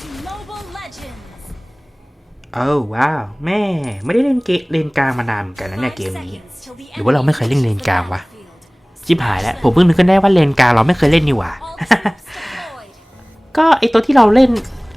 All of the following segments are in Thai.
to Mobile Legends. เอ้าว้าว แม่ ไม่ได้เล่นเกมเลนกลางมานานเหมือนกันนะเนี่ย Five เกมนี้ seconds till the หรือว่าเราไม่เคยเล่นเลนกลางวะ battlefield. ชิบหายแล้ว ผมเพิ่งนึกขึ้นได้ว่าเลนกลางเราไม่เคยเล่นนี่หว่า All troops deployed. ก็ไอตัวที่เราเล่น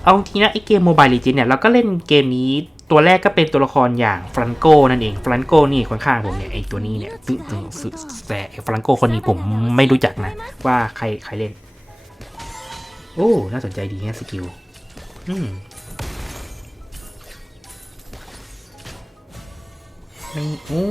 เอาจริงนะไอเกมโมบายลีจินเนี่ยเราก็เล่นเกมนี้ตัวแรกก็เป็นตัวละครอย่างฟรันโกนั่นเองฟรันโกนี่ข้างๆผมเนี่ยไอตัวนี้เนี่ยซึ่งซึ่งซึ่งแต่ไอ้ฟรันโกคนนี้ผมไม่รู้จักนะ ว่าใครใครเล่น โอ้ น่าสนใจดีแฮะสกิล อืมโอ้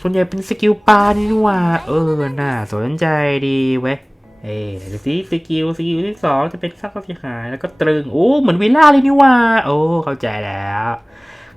ส่วนใหญ่เป็นสกิลปลานี่หว่า เออ น่า สนใจดีเว้ย เอ้ยดูสิสกิลสกิลที่สองจะเป็นสร้างความเสียหาย แล้วก็ตรึง โอ้ เหมือนวิลล่าเลยนี่ว่า โอ้ เข้าใจแล้ว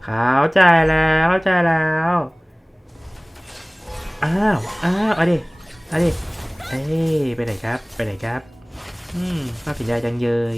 เข้าใจแล้ว เข้าใจแล้ว อ้าว อ้าวเอาดิเอาดิเอ้ยไปไหนครับ ไปไหนครับ อืมน่าสนใจจังเยย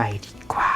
ไปดีกว่า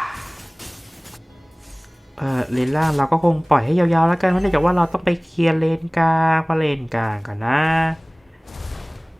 เออเลนล่างเราก็คงปล่อยให้ยาวๆแล้วกันเพราะเนื่องจากว่าเราต้องไปเคลียร์เลนกลางมาเลนกลางก่อนนะ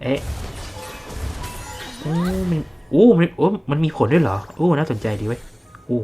เอ๊ะโอ้มันโอ้มันโอ้มันมีผลด้วยเหรอโอ้น่าสนใจดีเว้ยโอ้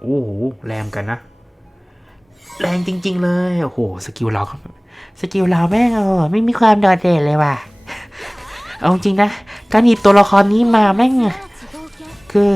โอ้โหแรงกันนะ แรงจริง ๆ เลยโอ้โหสกิลเราสกิลเราแม่งเออไม่มีความโดดเด่นเลยว่ะเอาจริงนะ การหยิบตัวละครนี้มาแม่งคือ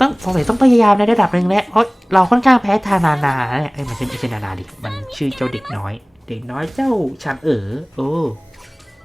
ต้องสงสัยต้องพยายามในระดับหนึ่งแล้วเพราะเราค่อนข้างแพ้ทานานาเนี่ยเอ้ยมันไม่ใช่นานาดิมันชื่อเจ้าเด็กน้อย เด็กน้อยเจ้าชางเอ๋อโอ้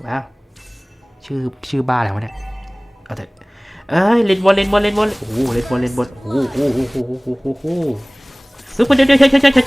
ว้าวชื่อชื่อบ้าแล้วะเนี่ยเอาแต่เอ้ยเล่นบอลเล่นบอลเล่นบอลโอ้โหเล่นบอลเล่นบอลโอ้โหโอ้โหโอ้โหโอ้โหโอ้โหเฮ้ยเดี๋ยวเดียวเดียวเดี๋ยเดี๋ย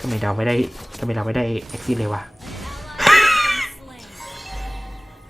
ทำไมเดาไม่ได้ทำไมเดาไม่ได้เอ็กซิสเลยวะ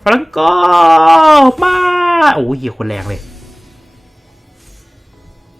พลังก็มา โอ้ยเหี้ยคนแรงเลย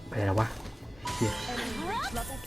ไปแล้ววะ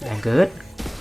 แรงเกิน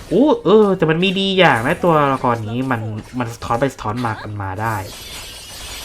โอ้เออ แต่มันมีดีอย่างนะตัวละครนี้มันมันสะท้อนไปสะท้อนมากันมาได้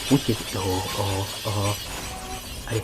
อุ้ยเจ็บโอ้โอ้โหอ้โหเฮ้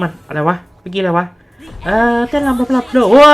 มันอะไรวะเมื่อกี้อะไรวะเออเต้นรำบรับโลโอ้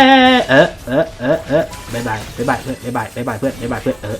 ยเออเออเออเออบายบายบายบายเพื่อนบายบายบายบายเพื่อนบายบายเพื่อนเออ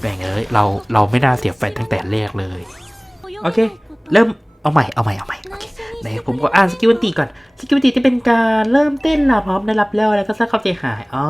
แบ่งเอ้ยเราเราไม่น่าเสียแฟนตั้งแต่แรกเลย โอเค เริ่มเอาใหม่เอาใหม่เอาใหม่โอเคไหนผมก็อ่านสกิลวันตีก่อนสกิลวันตีจะเป็นการเริ่มเต้นละพร้อมได้รับแล้วแล้วก็สร้างความเสียหายอ๋อ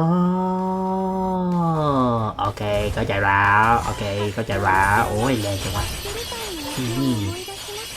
โอเคเข้าใจแล้วโอเคเข้าใจแล้วโอ้ยแรงจังวะ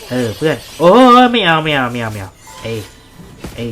เออเพื่อนโอ้ยไม่เอาไม่เอาไม่เอาไม่เอาเอ้ยเอ้ย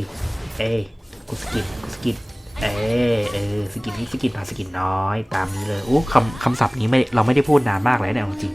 เอ้ยกูสกินกูสกินเออเออสกินนี้สกินผ่านสกินน้อยตามนี้เลยโอ้คำคำศัพท์นี้ไม่เราไม่ได้พูดนานมากเลยเนี่ยเอาจริง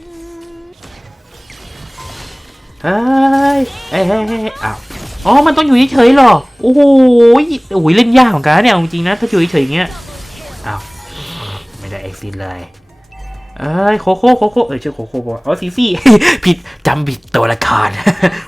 เฮ้ยเอ้ยเฮ้ยอ้าวอ๋อ มันต้องอยู่เฉยๆหรอ โอ้โหโอ้ยเล่นยากเหมือนกันเนี่ยจริงนะ ถ้าอยู่เฉยๆอย่างเงี้ย อ้าว ไม่ได้เอ็กซินเลย เอ้ย โคโค่โคโค่เออชื่อโคโค่บอกอ๋อซีซี่ ผิดจำผิดตัวละคร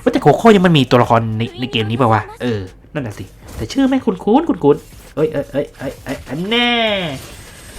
ว่าแต่โคโค่ยังมันมีตัวละครในในเกมนี้ป่าวะ เออ นั่นน่ะสิ แต่ชื่อไม่คุ้นคุ้นคุ้นคุ้นเอ้ยเอ้ยเอ้ยเอ้ยอันแน่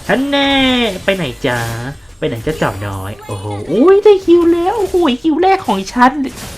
อันแน่ ไปไหนจ๊ะ ไปไหนจะจับน้อย โอ้โหอุ้ยได้คิวแล้วโอ้โหคิวแรกของฉัน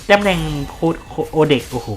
ตำแหน่งโคโคโอเด็กโอ้โห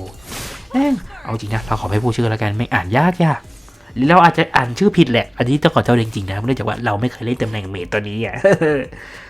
แม่งเอาจริงนะเราขอไม่พูดชื่อแล้วกันไม่อ่านยากยากหรือเราอาจจะอ่านชื่อผิดแหละ อันนี้ต้องขอโทษจริงๆนะเนื่องจากว่าเราไม่เคยเล่นตำแหน่งเมดตัวนี้อะ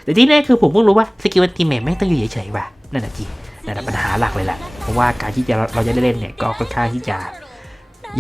แต่ที่แน่คือผมเพิ่งรู้ว่าสกิลทีเมทไม่งต้องอยู่เฉยๆว่ะนั่นแหะจีนั่นแหละปัญหาหลักเลยแหละเพราะว่าการที่จะเราจะได้เล่นเนี่ยก็ค่อนข้างที่จะ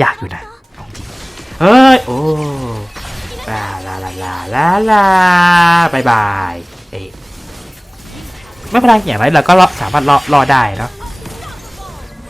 ยากอยู่นะเอาจริงเฮ้ยโอ้ ลาลาลาลาลาลาบายบายเอ้ยไม่เป็นไรอย่างไรเราก็รอสามารถรอรอได้เนาะ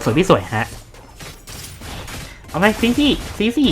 สวยพี่สวยฮะ เอาไงซีซี่ซีซี่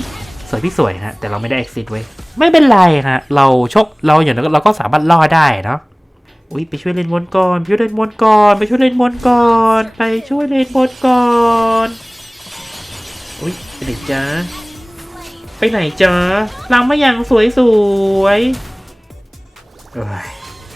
สวยพี่สวยฮะ แต่เราไม่ได้ exit เว้ยไม่เป็นไรฮะ เราชกเราอย่างนั้นเราก็สามารถรอได้เนาะอุ้ยไปช่วยเล่นบนก่อนไปช่วยเล่นบนก่อนไปช่วยเล่นบนก่อนไปช่วยเล่นบนก่อนอุ้ยไปไหนจ๊ะ ไปไหนจ๊ะลังมาอย่างสวยสวยๆเอ้ย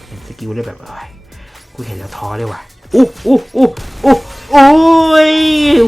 เห็นสกิลเลยแบบเอ้ยกูเห็นแล้วท้อเลยว่ะอู้อู้อู้อู้โอ้ย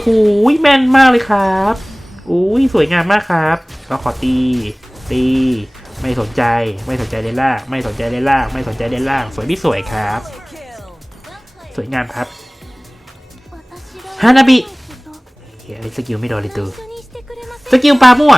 หูยแม่นมากเลยครับอุ้ยสวยงามมากครับ ก็ขอตี ตี ไม่สนใจ ไม่สนใจเลนล่างไม่สนใจเลนล่างไม่สนใจเลนล่าง สวยพี่สวยครับ สวยงามครับฮานาบิเฮ้ยสกิลไม่โดนเลยตูสกิลปลามั่ว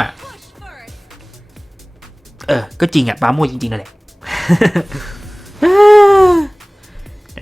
เออ ก็จริงอะปลามั่วจริงๆนั่นแหละ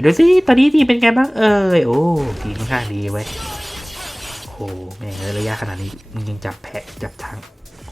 ดูสิตอนนี้ทีเป็นไงบ้างเอ้ยโอ้ทีค่อนข้างดีเว้ยโอ้แม่งระยะขนาดนี้มึงยังจับแพะจับทาง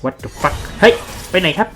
what the fuck เฮ้ย ไปไหนครับ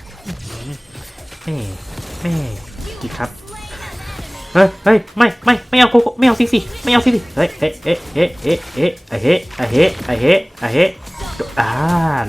แม่แม่กี่ครับเฮ้ยเฮ้ยไม่ไม่ไม่เอาโคโคไม่เอาซีซีไม่เอาซีซีเฮ้ยเอ๊ะเอ๊ะเอ๊ะเอ๊ะเอ๊ะอะเฮ้อะเฮ้อะเฮ้อะเฮ้อ่า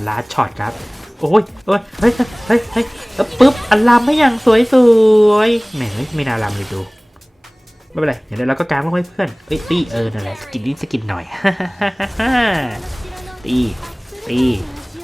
ลาช็อตครับ โอ้ยโอ้ยเฮ้ยเฮ้ยเฮ้ยเอ้อปึ๊บอัลลามไม่อย่างสวยสวยแหมไม่น่าลามเลยดูไม่เป็นไรเดี๋ยวเราก็กางมาให้เพื่อนเอ้ยตีเออนั่นแหละสกินนิดสกินหน่อยตีตี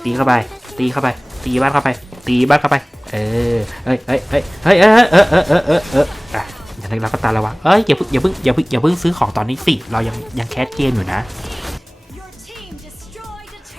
ตีเข้าไป ตีเข้าไป ตีบ้านเข้าไป ตีบ้านเข้าไป เออเฮ้ยเฮ้ยเฮ้ยเฮ้ยเออเออเออเออเออเอออะอย่างนั้นเราก็ตาระวังเอ้ยอย่าเพิ่งอย่าเพิ่งอย่าเพิ่งอย่าเพิ่งซื้อของตอนนี้สิเรายังยังแคสเกมอยู่นะ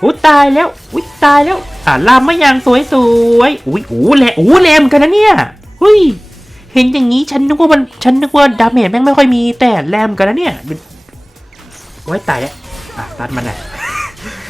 อุ้ยตายแล้ว อุ้ยตายแล้ว อ่าลามไม่ยังสวยสวยอุ้ยโอ้แหลโอ้แหลมกันนะเนี่ยเฮ้ยเห็นอย่างนี้ฉันนึกว่ามันฉันนึกว่าดาเมจแม่งไม่ค่อยมีแต่แรมกันนะเนี่ยโอ้ยตายแล้วอะตัดมันแหน่อย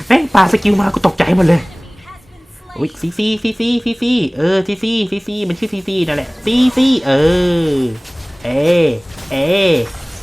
แม่งปาสกิลมากูตกใจหมดเลยอุ้ยซีซีซีซีซีซีเออซีซีซีซีมันชื่อซีซีนั่นแหละซีซีเออเอเอ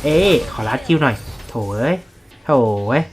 เอขอรัดคิวหน่อย โถเอ้ยโถเอ้ย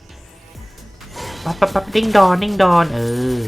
ปั๊บปั๊บปั๊บดิ้งดอนดิ้งดอนเออ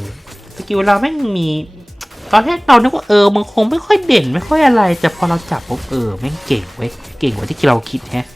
สกิลเราแม่งมีตอนแรกเรานึกว่าเออมันคงไม่ค่อยเด่นไม่ค่อยอะไร แต่พอเราจับปุ๊บเออแม่งเก่งเว้ยเก่งกว่าที่เราคิดแฮะ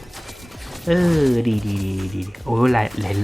เออดีดีดีดีโอ้ยเลเลน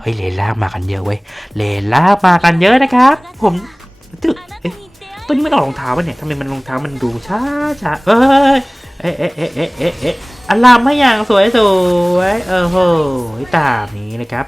เฮ้ยเลนล่ามากันเยอะเว้ยเลนล่ามากันเยอะนะครับ ผมตึกเอ๊ะตัวนี้มันออกรองเท้าป่ะเนี่ยทำไมมันรองเท้ามันดูช้าช้าเอ้ยเอ๊ะเอ๊ะเอ๊ะเอ๊ะเอ๊ะเอ๊ะอลามให้อย่างสวยสวยเออโหตามนี้นะครับ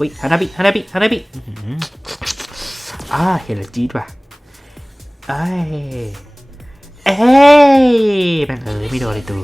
อุ้ยฮานาบิฮานาบิฮานาบิอ่าเห็นแล้วจี๊ดว่ะเอ้ยเอ้ยแม่งเอ้ยไม่โดนเลยตู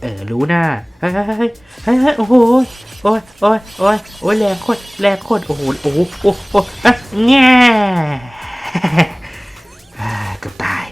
เออรู้หน้าเฮ้ยเฮ้ยเฮ้ยโอ้โหโอ้ยโอ้ยโอ้ยโอ้ยแรงโคตรแรงโคตรโอ้โหโอ้โหโอ้โหอะแง่อ่าเกือบตาย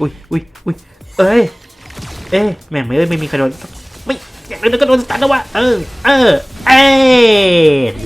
อุ้ยอุ้ยอุ้ยเอ้ยเอ้ยแม่งไม่เอ้ยไม่มีใครโดน ไม่อก็โดนสตันแล้ววะเออ เออ เอ้ย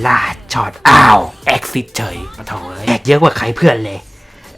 ลาดช็อตอ้าวแอคซิสเฉยมาโถเอ้ยแอคเยอะกว่าใครเพื่อนเลย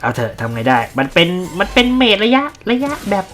เอาเถอะทำไงได้ มันเป็นมันเป็นเมดระยะระยะแบบ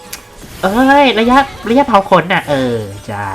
เอ้ยระยะระยะเผาขนน่ะ เออใช่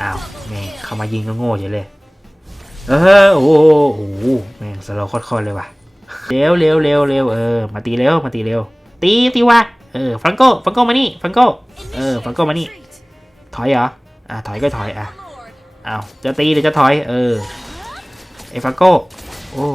อ้าวแม่งเข้ามายิงก็โง่เฉยเลย เออโอ้โหแม่งสโลว์คตรๆเลยว่ะเร็วเร็วเร็วเร็วเออมาตีเร็วมาตีเร็ว ตีตีวะเออฟังโก้ฟังโก้มานี่ฟังโก้เออฟังโก้มานี่ถอยเหรอ อะถอยก็ถอยอะเอาจะตีหรือจะถอย เออไอฟังโก้โอ้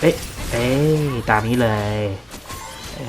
เอ๊ะเอ้ยตามนี้เลย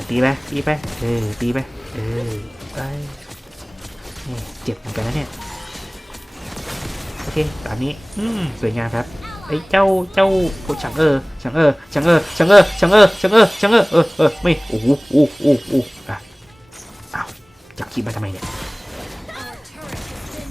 เตีไปตีไปเออตีไปเออไปเจ็บเหมือนกันนะเนี่ยโอเคตามนี้อืมสวยงามครับไอ้เจ้าเจ้าโอ้ชังเออชังเออชังเออชังเออชังเออชังเออชังเออเออเออไม่โอ้โหโอ้โหโอ้โหอะอ้าวจับคีบมาทำไมเนี่ย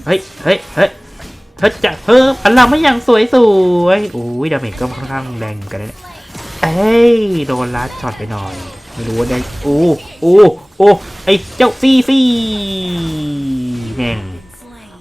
เฮ้ย เฮ้ย เฮ้ยเฮ้ยจะเพิ่มอันหลังไม่อย่างสวยสวยอุ้ยดาเมจก็ค่อนข้างแรงกันเนี่ยเอ้ยโดนลัดช็อตไปหน่อย ไม่รู้ว่าได้โอ้โอ้โอ้ไอเจ้าซี่ซี่แม่ง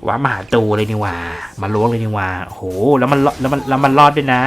ว่ามาหาตูเลยนี่ว่ามาล้วงเลยนี่ว่าโโหแล้วมันแล้วมันแล้วมันรอดด้วยนะ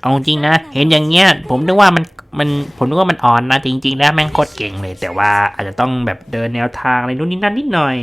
เอาจริงนะ เห็นอย่างเงี้ย ผมนึกว่ามัน มันผมนึกว่ามันอ่อนนะจริง ๆ แล้วแม่งโคตรเก่งเลย แต่ว่าอาจจะต้องแบบเดินแนวทางอะไรนู่นนี่นั่นนิดหน่อย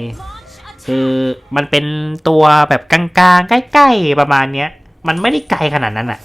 คือมันเป็นตัวแบบกลางๆ ใกล้ๆ ประมาณเนี้ย มันไม่ได้ไกลขนาดนั้นอะ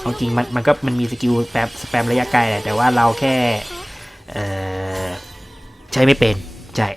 เอาจริงมันมันก็มันมีสกิลแบบสแปมระยะไกลแหละแต่ว่าเราแค่เออใช้ไม่เป็นใช่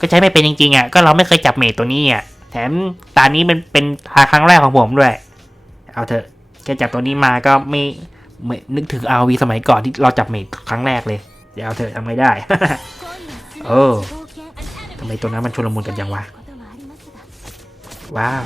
ก็ใช้ไม่เป็นจริงๆอะก็เราไม่เคยจับเมทตัวนี้อะแถมตานี้มันเป็นทาครั้งแรกของผมด้วย เอาเถอะแค่จับตัวนี้มาก็ม่ไม่ นึกถึงอาวีสมัยก่อนที่เราจับเมดครั้งแรกเลยอย่าเอาเธอะทำไม่ได้เออทำไมตัวนั้นมันชุลมุนกันยังวะ ว้าว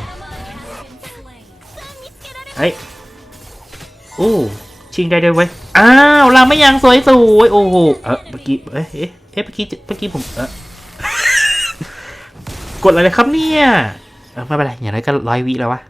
เฮ้ยโอ้ชิงได้ด้วยเว้อ้าวเราไม่ยังสวยสวยโอ้โห เออเมื่อกี้ เอ๊ะเอ๊ะเมื่อกี้ เมื่อกี้ผม เออกดอะไรครับเนี่ยเออไม่เป็นไร อย่างไรก็ร้อยวิแล้ววะ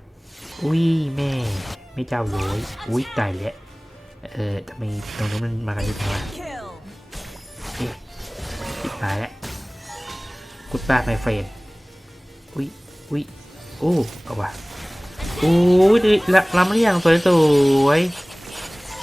อุ้ยแม่ ไม่เจ้าร้อยอุ้ยตายแล้ว เออทำไมตรงนู้นมันมากันเยอะจังวะ kill ติดหายแล้วกุดบ้าไมเฟรนอุ้ยอุ้ยโอ้เอาว่ะโอ้ยดีละลำเรียงสวยสวย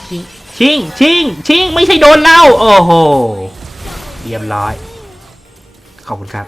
ชิงชิงชิงชิงไม่ใช่โดนเล่าโอ้โหเรียบร้อย ขอบคุณครับ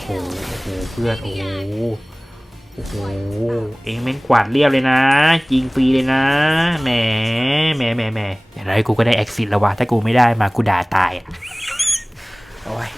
โหโอ้โหเพื่อนโอ้ โอ้โห เองแม่งกวาดเรียบเลยนะยิงฟรีเลยนะ แหม แหมแหมแหมอย่างไรกูก็ได้แอคซิสแล้ววะ ถ้ากูไม่ได้มากูด่าตายอะโอ้ย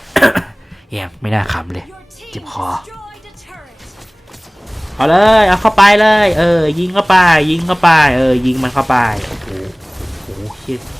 เฮียไม่น่าขำเลย เจ็บคอ เอาเลย เอาเข้าไปเลย เออ ยิงเข้าไป ยิงเข้าไป เออ ยิงมันเข้าไป โอ้โหเฮียเฮียโอ้โห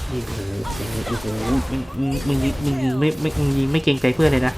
โอ้โหมึงมึงมึงยิงมึงยิงไม่ไม่มึงยิงไม่เกรงใจเพื่อนเลยนะ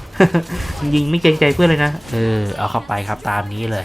มึงยิงไม่เกรงใจเพื่อนเลยนะเออเอาเข้าไปครับตามนี้เลย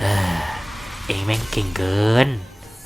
เออเองแม่งเก่งเกิน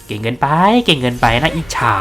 เก่งเกินไป เก่งเกินไปนะอิจฉา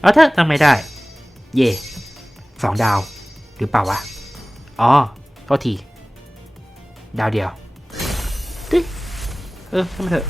เอาเถอะทำไมได้ เย่สองดาว หรือเปล่าวะ อ๋อโทษที ดาวเดียวตึ๊ดเออทำไมเถอะ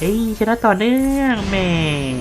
เอ้ยชนะต่อเนื่องแม่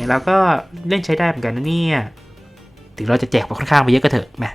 แล้วก็เล่นใช้ได้เหมือนกันนะเนี่ย ถึงเราจะแจกไปค่อนข้างไปเยอะก็เถอะแหม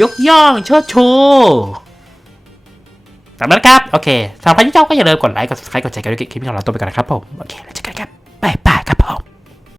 ยกย่องเชิดชูสำหรับครับ โอเคสำหรับที่เจ้าก็อย่าลืมกดไลค์ กดซับสไครต์กดแชร์กันด้วยคลิปของเราตัวไปก่อนนะครับผม โอเค แล้วเจอกันบ๊ายบาย